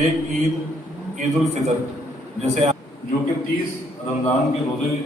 ایک عید عید الفطر جیسے جو کہ تیس رمضان کے روزے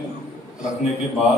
رکھنے کے بعد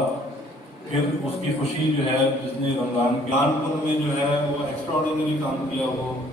پھر اس کی خوشی جو ہے جس نے رمضان کانپور میں جو ہے وہ ایکسٹرا کام کیا ہو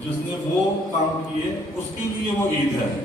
جس نے وہ کام کیے اس کے لیے وہ عید ہے۔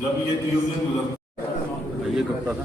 جب یہ تیس دن گزرتا یہ کرتا تھا؟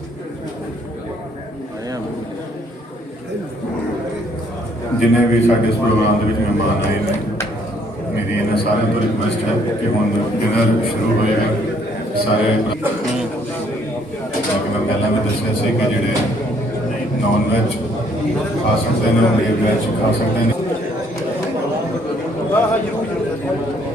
جنہیں بھی سارے اس پروگرام کے مہمان آئے ہیں۔ ਮੇਰੀ ਇਹਨਾਂ ਸਾਰਿਆਂ ਤੋਂ ਰਿਕੁਐਸਟ ਹੈ ਕਿ ਹੁਣ ਡਿਨਰ ਸ਼ੁਰੂ ਹੋਏਗਾ ਸਾਰੇ ਜਿਵੇਂ ਮੈਂ ਪਹਿਲਾਂ ਵੀ ਦੱਸਿਆ ਸੀ ਕਿ ਜਿਹੜੇ ਨਾਨ ਵੈਜ ਖਾ ਸਕਦੇ ਨੇ ਉਹ ਵੈਜ ਖਾ ਸਕਦੇ ਨੇ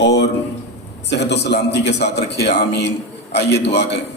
اور صحت و سلامتی کے ساتھ رکھے آمین آئیے دعا کریں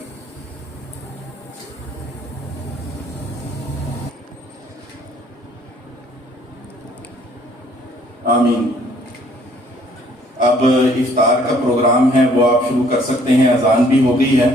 اب افطار کا پروگرام ہے وہ آپ شروع کر سکتے ہیں اذان بھی ہو گئی ہے۔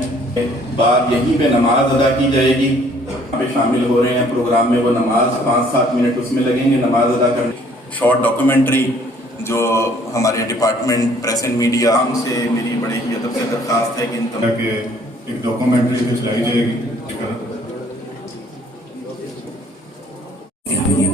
بار یہیں پہ نماز ادا کی جائے گی۔ پہ شامل ہو رہے ہیں پروگرام میں وہ نماز پانچ سات منٹ اس میں لگیں گے نماز ادا کرنے۔ شارٹ ڈاکومنٹری جو ہمارے ڈپارٹمنٹ پریس اینڈ میڈیا ہم سے میری بڑے ہی ادب سے درخواست ہے کہ ان طرح کے ایک ڈاکومنٹری بھی چلائی جائے گی۔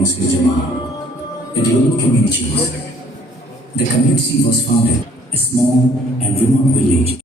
مسلم جماعت the community was founded a small and remote village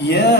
يا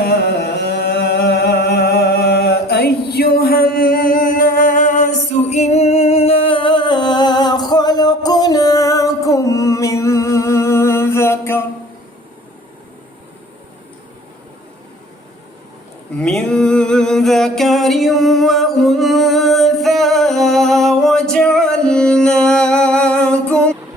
أيها الناس إنا خلقناكم من ذكر من ذكر وأنثى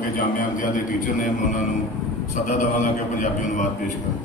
ਕੇ ਜਾਮਿਆ ਹੰਦਿਆ ਦੇ ਟੀਚਰ ਨੇ ਉਹਨਾਂ ਨੂੰ ਸੱਦਾ ਦਵਾਂਗਾ ਕਿ ਪੰਜਾਬੀ ਅਨੁਵਾਦ ਪੇਸ਼ ਕਰਨ।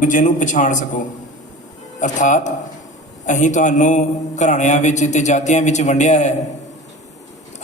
ਦੂਜੇ ਨੂੰ ਪਛਾਣ ਸਕੋ। ਅਰਥਾਤ ਅਸੀਂ ਤੁਹਾਨੂੰ ਘਰਾਣਿਆਂ ਵਿੱਚ ਤੇ ਜਾਤੀਆਂ ਵਿੱਚ ਵੰਡਿਆ ਹੈ।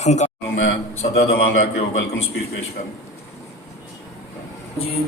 ਹੰਕਾਰ ਨੂੰ ਮੈਂ ਸੱਦਾ ਦਵਾਂਗਾ ਕਿ ਉਹ ਵੈਲਕਮ ਸਪੀਚ ਪੇਸ਼ ਕਰਨ। ਜੀ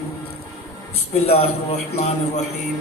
ਬਿਸਮਿਲ੍ਲਾਹਿਰ ਰਹਿਮਾਨਿਰ ਰਹੀਮ।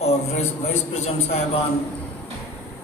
اور وائس پریزیڈنٹ صاحبان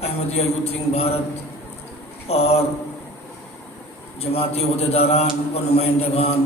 احمدیہ یوتھ ونگ بھارت اور جماعتی عہدیداران و نمائندگان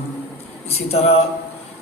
اسی طرح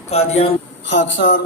قادیان خاکسار،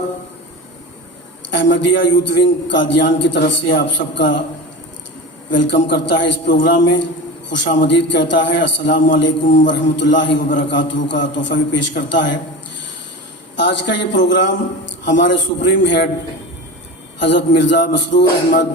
احمدیہ یوتھ ونگ قادیان کی طرف سے آپ سب کا ویلکم کرتا ہے اس پروگرام میں۔ خوش آمدید کہتا ہے، السلام علیکم ورحمۃ اللہ وبرکاتہ کا تحفہ بھی پیش کرتا ہے۔ آج کا یہ پروگرام ہمارے سپریم ہیڈ حضرت مرزا مسرور احمد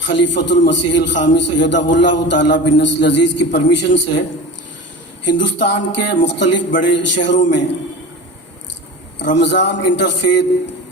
خلیفۃ المسیح الخامی سید اللہ تعالیٰ بن نسل عزیز کی پرمیشن سے ہندوستان کے مختلف بڑے شہروں میں رمضان انٹرفیت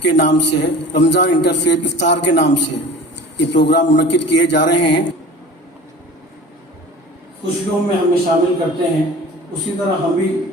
کے نام سے، رمضان انٹرفیت افطار کے نام سے یہ پروگرام منعقد کیے جا رہے ہیں۔ خوشیوں میں ہمیں شامل کرتے ہیں۔ اسی طرح ہم بھی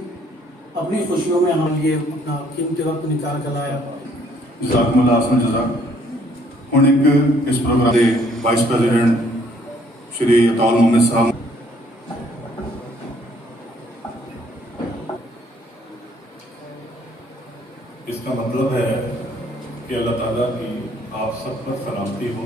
اپنی خوشیوں میں ہم یہ اپنا قیمتی وقت نکال کر لایا جزاک اللہ ہوں ایک اس پروگرام ਦੇ وائس پریزیڈنٹ ਸ਼੍ਰੀ اطول محمد صاحب اس کا مطلب ہے کہ اللہ تعالیٰ کی آپ سب پر سلامتی ہو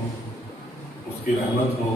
اس کی رحمت ہو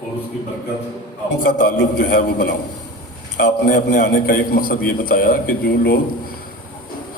اور اس کی برکت آپ کا تعلق جو ہے وہ بناؤ آپ نے اپنے آنے کا ایک مقصد یہ بتایا کہ جو لوگ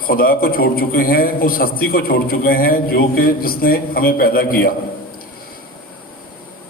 خدا کو چھوڑ چکے ہیں، اس ہستی کو چھوڑ چکے ہیں جو کہ جس نے ہمیں پیدا کیا۔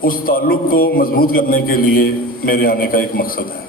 اس تعلق کو مضبوط کرنے کے لیے میرے آنے کا ایک مقصد ہے۔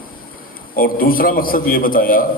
اور دوسرا مقصد یہ بتایا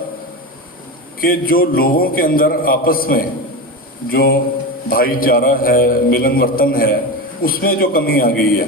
کہ جو لوگوں کے اندر آپس میں جو بھائی چارہ ہے، ملن ورتن ہے، اس میں جو کمی آ گئی ہے،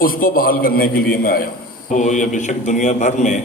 اس کو بحال کرنے کے لیے میں آیا تو یہ بے شک دنیا بھر میں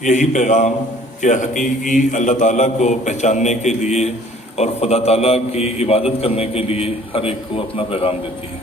یہی پیغام کہ حقیقی اللہ تعالیٰ کو پہچاننے کے لیے اور خدا تعالیٰ کی عبادت کرنے کے لیے ہر ایک کو اپنا پیغام دیتی ہے۔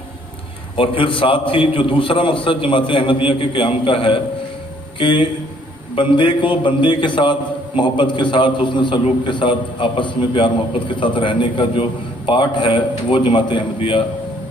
اور پھر ساتھ ہی جو دوسرا مقصد جماعت احمدیہ کے قیام کا ہے کہ بندے کو بندے کے ساتھ، محبت کے ساتھ، حسن سلوک کے ساتھ، آپس میں پیار، محبت کے ساتھ رہنے کا جو پارٹ ہے، وہ جماعت احمدیہ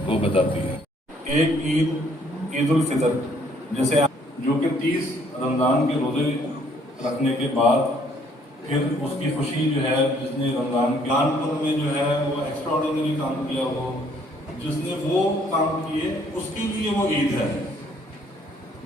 کو بتاتی ہے۔ ایک عید عید الفطر، جیسے جو کہ تیس رمضان کے روزے رکھنے کے بعد پھر اس کی خوشی جو ہے، جس نے رمضان کانپور میں جو ہے وہ ایکسٹرا کام کیا ہو جس نے وہ کام کیے، اس کے لیے وہ عید ہے۔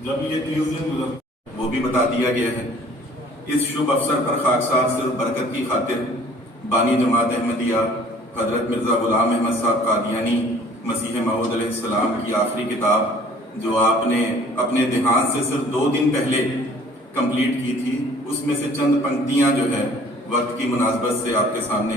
جب یہ تیس دن گزر وہ بھی بتا دیا گیا ہے۔ اس شب افسر پر خاکسار صرف برکت کی خاطر، بانی جماعت احمدیہ، حضرت مرزا غلام احمد صاحب قادیانی، مسیح معود علیہ السلام کی آخری کتاب، جو آپ نے اپنے دیہات سے صرف دو دن پہلے کمپلیٹ کی تھی، اس میں سے چند پنکتیاں جو ہے وقت کی مناسبت سے آپ کے سامنے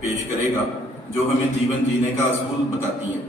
پیش کرے گا، جو ہمیں جیون جینے کا اصول بتاتی ہیں۔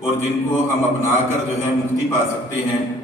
اور جن کو ہم اپنا کر جو ہے مکتی پا سکتے ہیں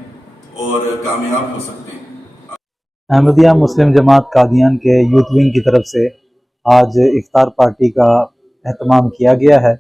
اور کامیاب ہو سکتے ہیں۔ احمدیہ مسلم جماعت قادیان کے یوتھ ونگ کی طرف سے آج افطار پارٹی کا اہتمام کیا گیا ہے،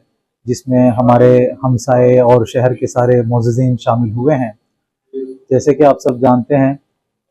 جس میں ہمارے ہمسائے اور شہر کے سارے معززین شامل ہوئے ہیں۔ جیسے کہ آپ سب جانتے ہیں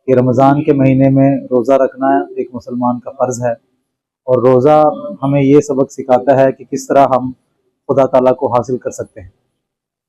کہ رمضان کے مہینے میں روزہ رکھنا ایک مسلمان کا فرض ہے اور روزہ ہمیں یہ سبق سکھاتا ہے کہ کس طرح ہم خدا تعالیٰ کو حاصل کر سکتے ہیں۔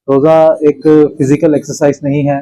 روزہ ایک فزیکل ایکسرسائز نہیں ہے،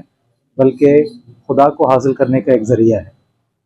بلکہ خدا کو حاصل کرنے کا ایک ذریعہ ہے۔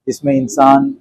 جس میں انسان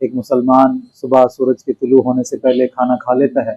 ایک مسلمان صبح سورج کے طلوع ہونے سے پہلے کھانا کھا لیتا ہے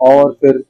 اور پھر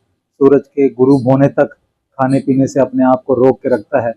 سورج کے غروب ہونے تک کھانے پینے سے اپنے آپ کو روک کے رکھتا ہے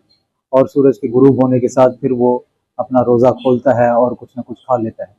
اور سورج کے غروب ہونے کے ساتھ پھر وہ اپنا روزہ کھولتا ہے اور کچھ نہ کچھ کھا لیتا ہے۔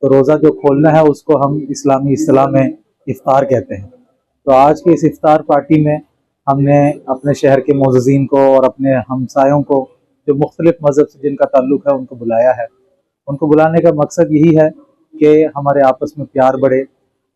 تو روزہ جو کھولنا ہے، اس کو ہم اسلامی اصطلاح میں افطار کہتے ہیں۔ تو آج کے اس افطار پارٹی میں ہم نے اپنے شہر کے معززین کو اور اپنے ہمسایوں کو، جو مختلف مذہب سے جن کا تعلق ہے، ان کو بلایا ہے۔ ان کو بلانے کا مقصد یہی ہے کہ ہمارے آپس میں پیار بڑھے۔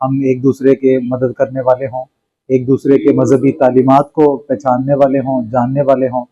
ہم ایک دوسرے کے مدد کرنے والے ہوں۔ ایک دوسرے کے مذہبی تعلیمات کو پہچاننے والے ہوں، جاننے والے ہوں۔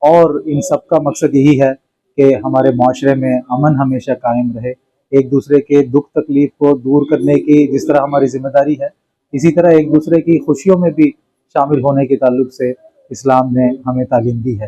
اور ان سب کا مقصد یہی ہے کہ ہمارے معاشرے میں امن ہمیشہ قائم رہے، ایک دوسرے کے دکھ تکلیف کو دور کرنے کی جس طرح ہماری ذمہ داری ہے، اسی طرح ایک دوسرے کی خوشیوں میں بھی شامل ہونے کے تعلق سے اسلام نے ہمیں تعلیم دی ہے۔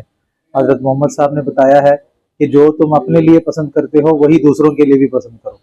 حضرت محمد صاحب نے بتایا ہے کہ جو تم اپنے لیے پسند کرتے ہو، وہی دوسروں کے لیے بھی پسند کرو۔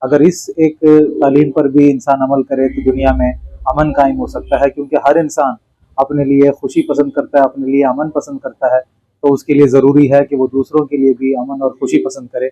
اگر اس ایک تعلیم پر بھی انسان عمل کرے تو دنیا میں امن قائم ہو سکتا ہے، کیونکہ ہر انسان اپنے لیے خوشی پسند کرتا ہے، اپنے لیے امن پسند کرتا ہے۔ تو اس کے لیے ضروری ہے کہ وہ دوسروں کے لیے بھی امن اور خوشی جی۔ پسند کرے۔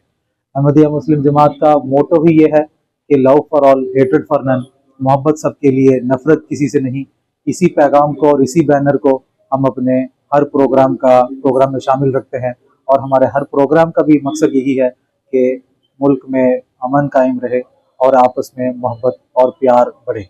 احمدیہ مسلم جماعت کا موٹو ہی یہ ہے کہ love for all hatred for none. محبت سب کے لیے نفرت کسی سے نہیں۔ اسی پیغام کو اور اسی بینر کو ہم اپنے ہر پروگرام کا پروگرام میں شامل رکھتے ہیں۔ اور ہمارے ہر پروگرام کا بھی مقصد یہی ہے کہ ملک میں امن قائم رہے اور آپس میں محبت اور پیار بڑھے۔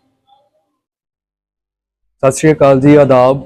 ਸਤਿ شری اکال جی آداب۔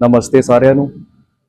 نمستے سارے نو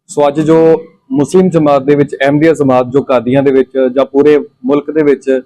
ਸੋ ਅੱਜ ਜੋ ਮੁਸਲਿਮ ਜਮਾਤ ਦੇ ਵਿੱਚ, ਅਹਿਮਦੀਆ ਜਮਾਤ ਜੋ ਕਾਦੀਆਂ ਦੇ ਵਿੱਚ ਜਾਂ ਪੂਰੇ ਮੁਲਕ ਦੇ ਵਿੱਚ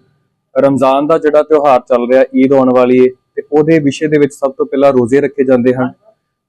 ਰਮਜ਼ਾਨ ਦਾ ਜਿਹੜਾ ਤਿਉਹਾਰ ਚੱਲ ਰਿਹਾ, ਈਦ ਆਉਣ ਵਾਲੀ ਹੈ ਤੇ ਉਹਦੇ ਵਿਸ਼ੇ ਦੇ ਵਿੱਚ ਸਭ ਤੋਂ ਪਹਿਲਾਂ ਰੋਜ਼ੇ ਰੱਖੇ ਜਾਂਦੇ ਹਨ।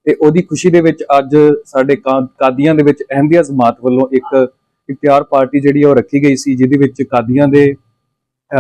ਤੇ ਉਹਦੀ ਖੁਸ਼ੀ ਦੇ ਵਿੱਚ ਅੱਜ ਸਾਡੇ ਕਾ- ਕਾਦੀਆਂ ਦੇ ਵਿੱਚ ਅਹਿਮਦੀਆ ਜਮਾਤ ਵੱਲੋਂ ਇੱਕ ਇਖਤਿਆਰ ਪਾਰਟੀ ਜਿਹੜੀ ਆ ਉਹ ਰੱਖੀ ਗਈ ਸੀ, ਜਿਹਦੇ ਵਿੱਚ ਕਾਦੀਆਂ ਦੇ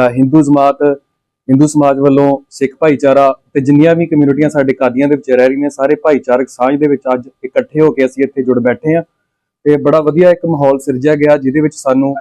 ਹਿੰਦੂ ਜਮਾਤ, ਹਿੰਦੂ ਸਮਾਜ ਵੱਲੋਂ ਸਿੱਖ ਭਾਈਚਾਰਾ ਤੇ ਜਿੰਨੀਆਂ ਵੀ ਕਮਿਊਨਿਟੀਆਂ ਸਾਡੇ ਕਾਦੀਆਂ ਦੇ ਵਿੱਚ ਰਹਿ ਰਹੀਆਂ, ਸਾਰੇ ਭਾਈਚਾਰਕ ਸਾਂਝ ਦੇ ਵਿੱਚ ਅੱਜ ਇਕੱਠੇ ਹੋ ਕੇ ਅਸੀਂ ਇੱਥੇ ਜੁੜ ਬੈਠੇ ਹਾਂ। ਤੇ ਬੜਾ ਵਧੀਆ ਇੱਕ ਮਾਹੌਲ ਸਿਰਜਿਆ ਗਿਆ, ਜਿਹਦੇ ਵਿੱਚ ਸਾਨੂੰ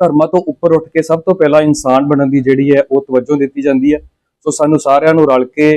ਧਰਮਾਂ ਤੋਂ ਉੱਪਰ ਉੱਠ ਕੇ ਸਭ ਤੋਂ ਪਹਿਲਾਂ ਇਨਸਾਨ ਬਣਨ ਦੀ ਜਿਹੜੀ ਹੈ, ਉਹ ਤਵੱਜੋ ਦਿੱਤੀ ਜਾਂਦੀ ਹੈ। ਸੋ ਸਾਨੂੰ ਸਾਰਿਆਂ ਨੂੰ ਰਲ ਕੇ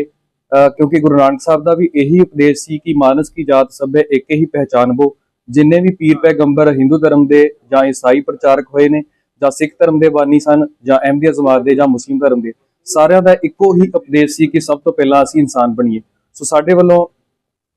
ਕਿਉਂਕਿ ਗੁਰੂ ਨਾਨਕ ਸਾਹਿਬ ਦਾ ਵੀ ਇਹੀ ਉਪਦੇਸ਼ ਸੀ ਕਿ ਮਾਨਸ ਕੀ ਜਾਤ ਸਭੇ ਇੱਕ ਹੀ ਪਹਿਚਾਨਬੋ ਜਿੰਨੇ ਵੀ ਪੀਰ ਪੈਗੰਬਰ ਹਿੰਦੂ ਧਰਮ ਦੇ ਜਾਂ ਈਸਾਈ ਪ੍ਰਚਾਰਕ ਹੋਏ ਨੇ, ਜਾਂ ਸਿੱਖ ਧਰਮ ਦੇ ਬਾਨੀ ਸਨ, ਜਾਂ ਅਹਿਮਦੀਆ ਜਮਾਤ ਦੇ ਜਾਂ ਮੁਸਲਿਮ ਧਰਮ ਦੇ, ਸਾਰਿਆਂ ਦਾ ਇੱਕੋ ਹੀ ਉਪਦੇਸ਼ ਸੀ ਕਿ ਸਭ ਤੋਂ ਪਹਿਲਾਂ ਅਸੀਂ ਇਨਸਾਨ ਬਣੀਏ। ਸੋ ਸਾਡੇ ਵੱਲੋਂ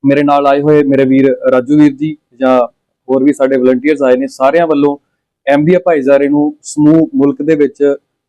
ਮੇਰੇ ਨਾਲ ਆਏ ਹੋਏ ਮੇਰੇ ਵੀਰ ਰਾਜੂ ਵੀਰ ਜੀ ਜਾਂ ਹੋਰ ਵੀ ਸਾਡੇ ਵਲੰਟੀਅਰਸ ਆਏ ਨੇ, ਸਾਰਿਆਂ ਵੱਲੋਂ ਅਹਿਮਦੀਆ ਭਾਈਚਾਰੇ ਨੂੰ ਸਮੂਹ ਮੁਲਕ ਦੇ ਵਿੱਚ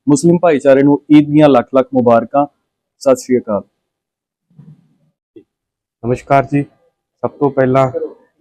ਮੁਸਲਿਮ ਭਾਈਚਾਰੇ ਨੂੰ ਈਦ ਦੀਆਂ ਲੱਖ ਲੱਖ ਮੁਬਾਰਕਾਂ। ਸਤਿ ਸ਼੍ਰੀ ਅਕਾਲ। ਨਮਸਕਾਰ ਜੀ। ਸਭ ਤੋਂ ਪਹਿਲਾਂ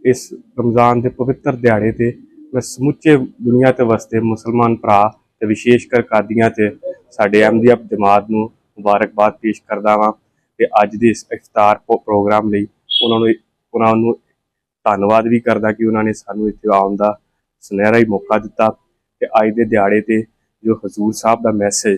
ਇਸ ਰਮਜ਼ਾਨ ਦੇ ਪਵਿੱਤਰ ਦਿਹਾੜੇ ਤੇ ਮੈਂ ਸਮੁੱਚੇ ਦੁਨੀਆ ਤੇ ਵਸਦੇ ਮੁਸਲਮਾਨ ਭਰਾ ਤੇ ਵਿਸ਼ੇਸ਼ ਕਰ ਕਾਦੀਆਂ ਤੇ ਸਾਡੇ ਅਹਿਮਦੀਆ ਜਮਾਤ ਨੂੰ ਮੁਬਾਰਕਬਾਦ ਪੇਸ਼ ਕਰਦਾ ਵਾਂ ਤੇ ਅੱਜ ਦੇ ਇਸ ਇਫਤਾਰ ਪ੍ਰੋਗਰਾਮ ਲਈ ਉਹਨਾਂ ਨੂੰ ਉਹਨਾਂ ਨੂੰ ਧੰਨਵਾਦ ਵੀ ਕਰਦਾ ਕਿ ਉਹਨਾਂ ਨੇ ਸਾਨੂੰ ਇੱਥੇ ਆਉਣ ਦਾ ਸੁਨਹਿਰਾ ਹੀ ਮੌਕਾ ਦਿੱਤਾ ਤੇ ਅੱਜ ਦੇ ਦਿਹਾੜੇ ਤੇ ਜੋ ਹਜ਼ੂਰ ਸਾਹਿਬ ਦਾ ਮੈਸੇਜ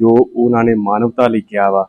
ਜੋ ਉਹਨਾਂ ਨੇ ਮਾਨਵਤਾ ਲਈ ਕਿਹਾ ਵਾ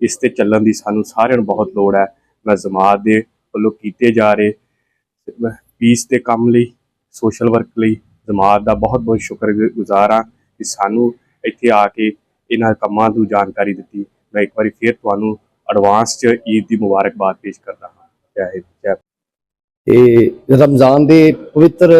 ਇਸ ਤੇ ਚੱਲਣ ਦੀ ਸਾਨੂੰ ਸਾਰਿਆਂ ਨੂੰ ਬਹੁਤ ਲੋੜ ਹੈ। ਮੈਂ ਜਮਾਤ ਦੇ ਵੱਲੋਂ ਕੀਤੇ ਜਾ ਰਹੇ ਪੀਸ ਦੇ ਕੰਮ ਲਈ ਸੋਸ਼ਲ ਵਰਕ ਲਈ ਜਮਾਤ ਦਾ ਬਹੁਤ ਬਹੁਤ ਸ਼ੁਕਰਗੁਜ਼ਾਰ ਹਾਂ ਕਿ ਸਾਨੂੰ ਇੱਥੇ ਆ ਕੇ ਇਹਨਾਂ ਕੰਮਾਂ ਦੀ ਜਾਣਕਾਰੀ ਦਿੱਤੀ। ਮੈਂ ਇੱਕ ਵਾਰੀ ਫਿਰ ਤੁਹਾਨੂੰ ਐਡਵਾਂਸ ਚ ਈਦ ਦੀ ਮੁਬਾਰਕਬਾਦ ਪੇਸ਼ ਕਰਦਾ ਹਾਂ ਇਹ ਰਮਜ਼ਾਨ ਦੇ ਪਵਿੱਤਰ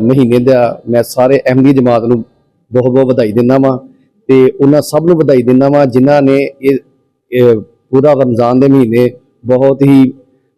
ਮਹੀਨੇ ਦਾ ਮੈਂ ਸਾਰੇ ਅਹਿਮਦੀ ਜਮਾਤ ਨੂੰ ਬਹੁਤ ਬਹੁਤ ਵਧਾਈ ਦਿੰਦਾ ਵਾਂ ਤੇ ਉਹਨਾਂ ਸਭ ਨੂੰ ਵਧਾਈ ਦਿੰਦਾ ਵਾਂ ਜਿਨ੍ਹਾਂ ਨੇ ਇਹ ਪੂਰਾ ਰਮਜ਼ਾਨ ਦੇ ਮਹੀਨੇ ਬਹੁਤ ਹੀ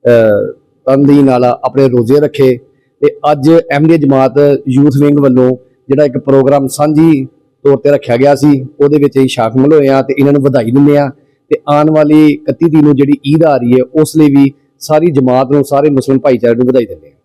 ਅਹ, ਤਨਦੇਹੀ ਆਪਣੇ ਰੋਜ਼ੇ ਰੱਖੇ ਤੇ ਅੱਜ ਅਹਿਮਦੀ ਜਮਾਤ ਯੂਥ ਵਿੰਗ ਵੱਲੋਂ ਜਿਹੜਾ ਇੱਕ ਪ੍ਰੋਗਰਾਮ ਸਾਂਝੀ ਤੌਰ ਤੇ ਰੱਖਿਆ ਗਿਆ ਸੀ ਉਹਦੇ ਵਿੱਚ ਅਸੀਂ ਸ਼ਾਮਿਲ ਹੋਏ ਆ ਤੇ ਇਹਨਾਂ ਨੂੰ ਵਧਾਈ ਦਿੰਦੇ ਆ ਤੇ ਆਉਣ ਵਾਲੀ 31 ਤਰੀਕ ਨੂੰ ਜਿਹੜੀ ਈਦ ਆ ਰਹੀ ਹੈ ਉਸ ਲਈ ਵੀ ਸਾਰੀ ਜਮਾਤ ਨੂੰ, ਸਾਰੇ ਮੁਸਲਿਮ ਭਾਈਚਾਰੇ ਨੂੰ ਵਧਾਈ ਦਿੰਦੇ ਹਾਂ।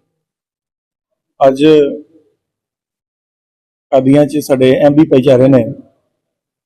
ਅੱਜ ਕਾਦੀਆਂ 'ਚ ਸਾਡੇ ਐਮਬੀ ਭਾਈਚਾਰੇ ਨੇ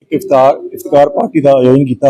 ਇੱਕ ਇਫਤਾਰ ਇਫਤਾਰ ਪਾਰਟੀ ਦਾ ਆਯੋਜਨ ਕੀਤਾ।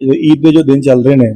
ਇਹ ਈਦ ਦੇ ਜੋ ਦਿਨ ਚੱਲ ਰਹੇ ਨੇ,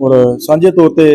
ਔਰ ਸਾਂਝੇ ਤੌਰ ਤੇ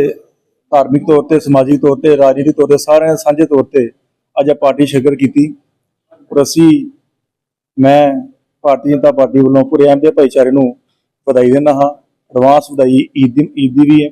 ਧਾਰਮਿਕ ਤੌਰ ਤੇ, ਸਮਾਜਿਕ ਤੌਰ ਤੇ, ਰਾਜਨੀਤਿਕ ਤੌਰ ਤੇ, ਸਾਰਿਆਂ ਨੇ ਸਾਂਝੇ ਤੌਰ ਤੇ ਅੱਜ ਇਹ ਪਾਰਟੀ ਸ਼ਿਕਰ ਕੀਤੀ। ਔਰ ਅਸੀਂ, ਮੈਂ ਭਾਰਤੀ ਜਨਤਾ ਪਾਰਟੀ ਵੱਲੋਂ ਪੂਰੇ ਐਮਬੀ ਭਾਈਚਾਰੇ ਨੂੰ ਵਧਾਈ ਦਿੰਦਾ ਹਾਂ। ਐਡਵਾਂਸ ਵਧਾਈ ਈਦ ਦੀ ਈਦ ਦੀ ਵੀ ਹੈ।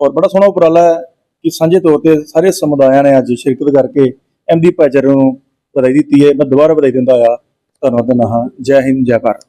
ਔਰ ਬੜਾ ਸੋਹਣਾ ਉਪਰਾਲਾ ਹੈ ਕਿ ਸਾਂਝੇ ਤੌਰ ਤੇ ਸਾਰੇ ਸਮੁਦਾਇਆਂ ਨੇ ਅੱਜ ਸ਼ਿਰਕਤ ਕਰਕੇ ਐਮਡੀ ਭਾਈਚਾਰੇ ਨੂੰ ਵਧਾਈ ਦਿੱਤੀ ਹੈ। ਮੈਂ ਦੁਬਾਰਾ ਵਧਾਈ ਦਿੰਦਾ ਆ ਧੰਨਵਾਦ ਦਿੰਦਾ ਹਾਂ। ਜੈ ਹਿੰਦ, ਜੈ ਭਾਰਤ।